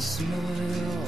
smile.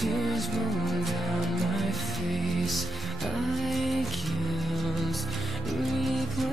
Tears rolling down my face I can't replace.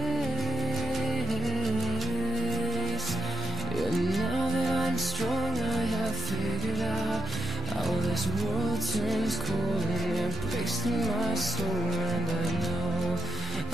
And now that I'm strong I have figured out How this world turns cold. And it breaks through my soul And I know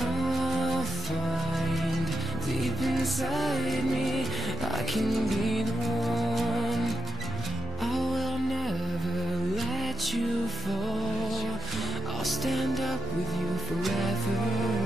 I'll find Deep inside me. I can be the one fall I'll stand up with you forever